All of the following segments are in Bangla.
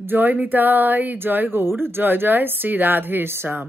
জয় নিতাই, জয় গৌর, জয় জয় শ্রী রাধে শ্যাম।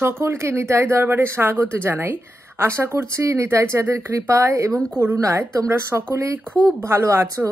সকলকে নিতাই দরবারে স্বাগত জানাই। আশা করছি নিতাই চাঁদের কৃপায় এবং করুণায় তোমরা সকলেই খুব ভালো আছো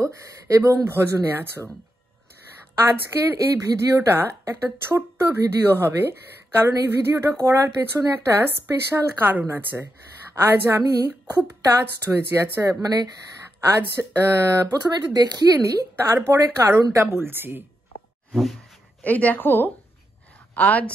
এবং ভজনে আছো। আজকের এই ভিডিওটা একটা ছোট্ট ভিডিও হবে, কারণ এই ভিডিওটা করার পেছনে একটা স্পেশাল কারণ আছে। আজ আমি খুব টাচড হয়েছি। আচ্ছা মানে আজ প্রথমে একটু দেখিয়ে নিই, তারপরে কারণটা বলছি। এই দেখো, আজ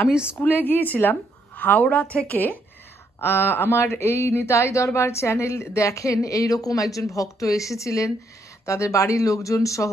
আমি স্কুলে গিয়েছিলাম, হাওড়া থেকে আমার এই নিতাই দরবার চ্যানেল দেখেন এই রকম একজন ভক্ত এসেছিলেন, তাদের বাড়ির লোকজন সহ,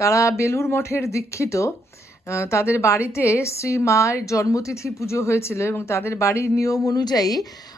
তারা বেলুর মঠের দীক্ষিত তাদের বাড়িতে শ্রী মায়ের জন্মতিথি পুজো হয়েছিল এবং তাদের বাড়ির নিয়ম অনুযায়ী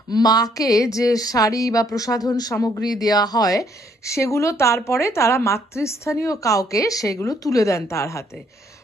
মাকে যে শাড়ি বা প্রসাধন সামগ্রী দেওয়া হয়, সেগুলো তারপরে তারা মাতৃস্থানীয় কাউকে সেগুলো তুলে দেন তার হাতে।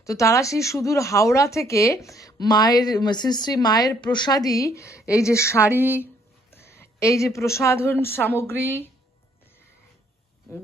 তো তারা সেই সুদূর হাওড়া থেকে মায়ের, শ্রী মায়ের প্রসাদী এই যে শাড়ি, এই যে প্রসাধন সামগ্রী,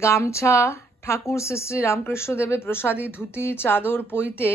গামছা, ঠাকুর শ্রী রামকৃষ্ণদেবের প্রসাদী, ধুতি, চাদর পইতে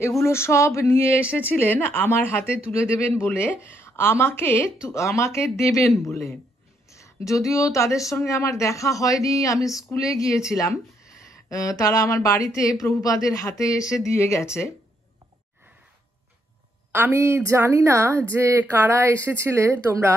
এগুলো সব নিয়ে এসেছিলেন, আমার হাতে তুলে দেবেন বলে আমাকে আমাকে দেবেন বলে। যদিও তাদের সঙ্গে আমার দেখা হয়নি, আমি স্কুলে গিয়েছিলাম। তারা আমার বাড়িতে প্রভুপাদের হাতে এসে দিয়ে গেছে। আমি জানি না যে কারা এসেছিলে তোমরা,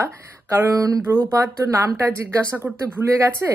কারণ প্রভুপাদ তো নামটা জিজ্ঞাসা করতে ভুলে গেছে।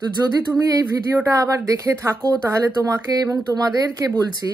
তো যদি তুমি এই ভিডিওটা আবার দেখে থাকো, তাহলে তোমাকে এবং তোমাদেরকে বলছি,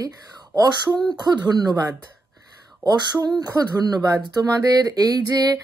অসংখ্য ধন্যবাদ। অসংখ্য ধন্যবাদ। তোমাদের এই যে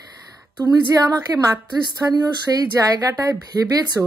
তুমি যে আমাকে মাতৃস্থানীয় সেই জায়গাটায় ভেবেছ,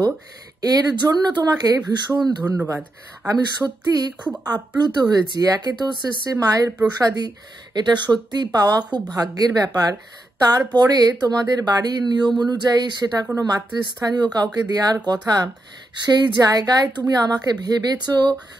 এর জন্য তোমাকে ভীষণ ধন্যবাদ। আমি সত্যি খুব আপ্লুত হয়েছি। একে তো শ্রী মায়ের প্রসাদী এটা সত্যি পাওয়া খুব ভাগ্যের ব্যাপার। তারপরে তোমাদের বাড়ির নিয়ম অনুযায়ী সেটা কোনো মাতৃস্থানীয় কাউকে দেওয়ার কথা, সেই জায়গায় তুমি আমাকে ভেবেছ,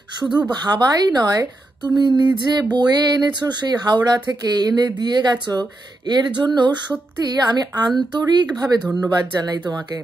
শুধু ভাবাই নয় তুমি নিজে বয়ে এনেছো সেই হাওড়া থেকে, এনে দিয়ে গেছো। এর জন্য সত্যি আমি আন্তরিকভাবে ধন্যবাদ জানাই তোমাকে।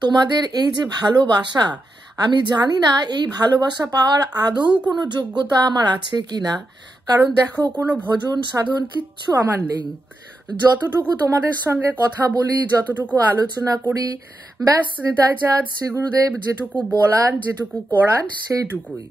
তোমাদের এই যে ভালোবাসা, আমি জানি না এই ভালোবাসা পাওয়ার আদৌ কোনো যোগ্যতা আমার আছে কি না কারণ দেখো, কোনো ভজন সাধন কিচ্ছু আমার নেই। যতটুকু তোমাদের সঙ্গে কথা বলি, যতটুকু আলোচনা করি, ব্যাস, নিতাই চাঁদ, শ্রীগুরুদেব যেটুকু বলান, যেটুকু করান, সেইটুকুই।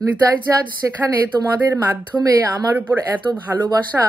নিতাই চাঁদ, সেখানে তোমাদের মাধ্যমে আমার উপর এত ভালোবাসা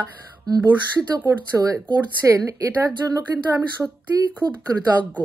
বর্ষিত করছ, করছেন, এটার জন্য কিন্তু আমি সত্যিই খুব কৃতজ্ঞ।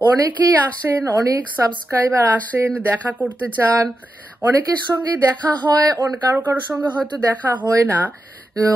অনেকেই আসেন, অনেক সাবস্ক্রাইবার আসেন, দেখা করতে চান। অনেকের সঙ্গেই দেখা হয় কারও কারও সঙ্গে হয়তো দেখা হয় না।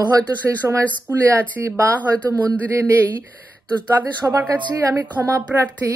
হয়তো সেই সময় স্কুলে আছি বা হয়তো মন্দিরে নেই। তো তাদের সবার কাছেই আমি ক্ষমা প্রার্থী,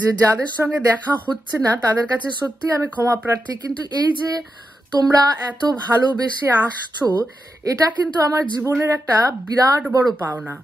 যে যাদের সঙ্গে দেখা হচ্ছে না, তাদের কাছে সত্যি আমি ক্ষমা প্রার্থী। কিন্তু এই যে তোমরা এত ভালোবেসে আসছো, এটা কিন্তু আমার জীবনের একটা বিরাট বড় পাওনা।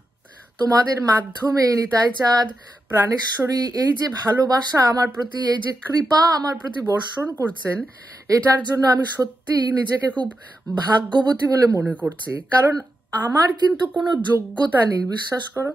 তোমাদের মাধ্যমে নিতাই চাঁদ প্রাণেশ্বরী, এই যে ভালোবাসা আমার প্রতি, এই যে কৃপা আমার প্রতি বর্ষণ করছেন, এটার জন্য আমি সত্যি নিজেকে খুব ভাগ্যবতী বলে মনে করছি। কারণ আমার কিন্তু কোনো যোগ্যতা নেই, বিশ্বাস করো।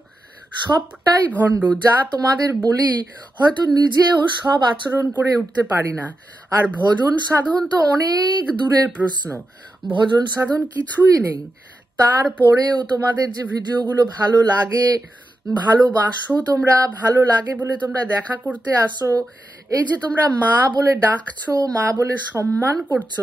সবটাই ভণ্ড, যা তোমাদের বলি হয়তো নিজেও সব আচরণ করে উঠতে পারি না। আর ভজন সাধন তো অনেক দূরের প্রশ্ন, ভজন সাধন কিছুই নেই। তারপরেও তোমাদের যে ভিডিওগুলো ভালো লাগে, ভালোবাসো তোমরা, ভালো লাগে বলে তোমরা দেখা করতে আসো এই যে তোমরা মা বলে ডাকছো, মা বলে সম্মান করছ,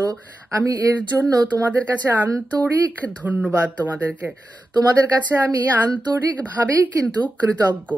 আমি এর জন্য তোমাদের কাছে আন্তরিক ধন্যবাদ তোমাদেরকে। তোমাদের কাছে আমি আন্তরিকভাবেই কিন্তু কৃতজ্ঞ।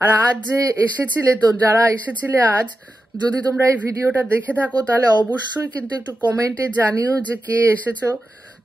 আর আজ যে এসেছিলে তো, যারা এসেছিলে আজ, যদি তোমরা এই ভিডিওটা দেখে থাকো, তাহলে অবশ্যই কিন্তু একটু কমেন্টে জানিও যে কে এসেছ।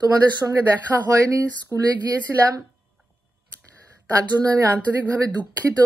তোমাদের সঙ্গে দেখা হয়নি, স্কুলে গিয়েছিলাম। তার জন্য আমি আন্তরিকভাবে দুঃখিত।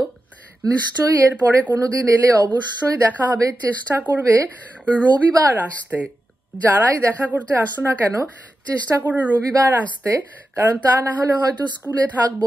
নিশ্চয়ই এরপরে কোনো দিন এলে অবশ্যই দেখা হবে। চেষ্টা করবে রবিবার আসতে। যারাই দেখা করতে আসো না কেন, চেষ্টা করো রবিবার আসতে। কারণ তা না হলে হয়তো স্কুলে থাকব।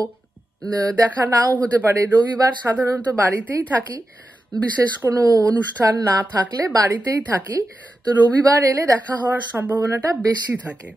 দেখা নাও হতে পারে। রবিবার সাধারণত বাড়িতেই থাকি। বিশেষ কোনো অনুষ্ঠান না থাকলে বাড়িতেই থাকি। তো রবিবার এলে দেখা হওয়ার সম্ভাবনাটা বেশি থাকে।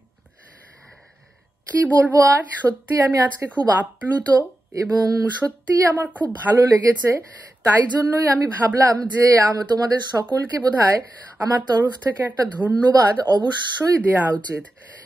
কি বলব আর? সত্যি আমি আজকে খুব আপ্লুত। এবং সত্যিই আমার খুব ভালো লেগেছে। তাই জন্যই আমি ভাবলাম যে তোমাদের সকলকে বোধহয় আমার তরফ থেকে একটা ধন্যবাদ অবশ্যই দেয়া উচিত।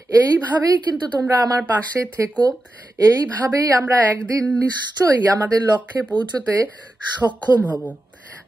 এইভাবেই কিন্তু তোমরা আমার পাশে থেকো। এইভাবেই আমরা একদিন নিশ্চয়ই আমাদের লক্ষ্যে পৌঁছতে সক্ষম হব।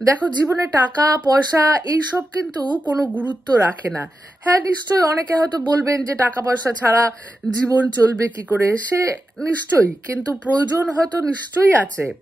দেখো, জীবনে টাকা, পয়সা, এইসব কিন্তু কোনো গুরুত্ব রাখে না। হ্যাঁ নিশ্চয়ই অনেকে হয়তো বলবেন যে টাকা, পয়সা ছাড়া জীবন চলবে কি করে? সে নিশ্চয়ই, কিন্তু প্রয়োজন হয়তো নিশ্চয়ই আছে।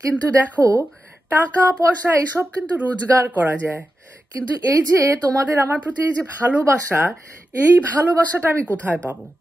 কিন্তু দেখো, টাকা, পয়সা এসব কিন্তু রোজগার করা যায়। কিন্তু এই যে তোমাদের আমার প্রতি এই যে ভালোবাসা, এই ভালোবাসাটা আমি কোথায় পাবো?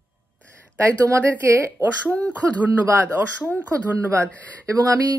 তাই তোমাদেরকে অসংখ্য ধন্যবাদ অসংখ্য ধন্যবাদ। এবং আমি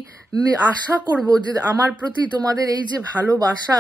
আশা করব যে আমার প্রতি তোমাদের এই যে ভালোবাসা,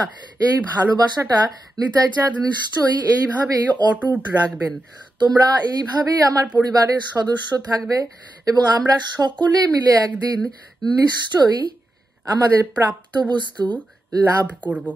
এই ভালোবাসাটা নিতাই চাঁদ নিশ্চয়ই এইভাবেই অটুট রাখবেন। তোমরা এইভাবেই আমার পরিবারের সদস্য থাকবে এবং আমরা সকলে মিলে একদিন নিশ্চয়ই আমাদের প্রাপ্ত বস্তু লাভ করব।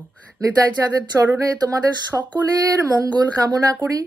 নিতাই চাঁদের চরণে তোমাদের সকলের মঙ্গল কামনা করি।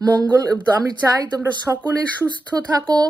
মঙ্গল আমি চাই তোমরা সকলে সুস্থ থাকো,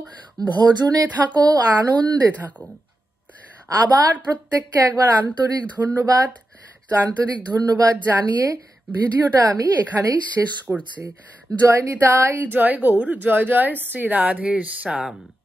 ভজনে থাকো, আনন্দে থাকো। আবার প্রত্যেককে একবার আন্তরিক ধন্যবাদ আন্তরিক ধন্যবাদ জানিয়ে ভিডিওটা আমি এখানেই শেষ করছি। জয় নিতাই, জয় গৌর, জয় জয় শ্রী রাধে শ্যাম।